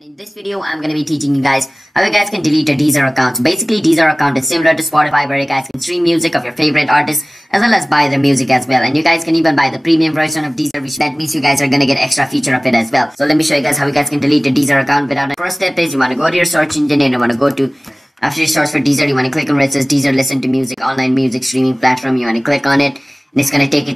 And in this video, I'm going to be teaching you guys how you guys can delete a Deezer account. So basically, Deezer account is similar to Spotify where you guys can stream music of your favorite artists as well as buy their music as well. And you guys can even buy the premium version of Deezer, which that means you guys are going to get extra feature of it as well. So let me show you guys how you guys can delete a Deezer account without a first step is you want to go to your search engine and you want to go to after you search for Deezer, you want to click on where it says Deezer Listen to Music online music streaming platform. You want to click on it and it's going to take you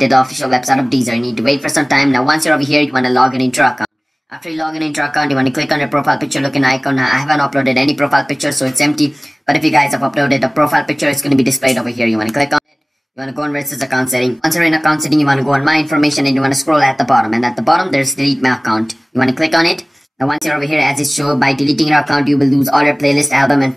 to the official website of Deezer. You need to wait for some time. Now, once you're over here, you want to log in into your account. After you log in into your account, you want to click on your profile picture looking icon. I haven't uploaded any profile picture, so it's empty. But if you guys have uploaded a profile picture, it's going to be displayed over here. You want to click on it. You want to go on says account setting. Once you're in account setting, you want to go on my information and you want to scroll at the bottom. And at the bottom, there's delete my account. You want to click on it. Now once you're over here as it shows by deleting your account you will lose all your playlist album and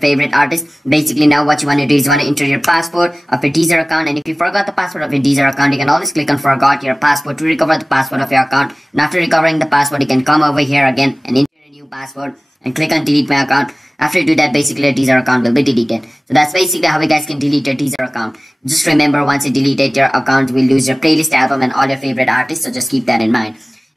favorite artists. Basically now what you want to do is you want to enter your password of your Deezer account and if you forgot the password of your Deezer account you can always click on forgot your password to recover the password of your account and after recovering the password you can come over here again and enter a new password and click on delete my account. After you do that basically your Deezer account will be deleted. So that's basically how you guys can delete your Deezer account. Just remember once you delete it your account will lose your playlist album and all your favorite artists so just keep that in mind.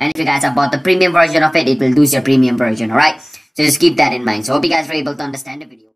And if you guys have bought the premium version of it, it will lose your premium version, alright? So just keep that in mind. So hope you guys were able to understand the video.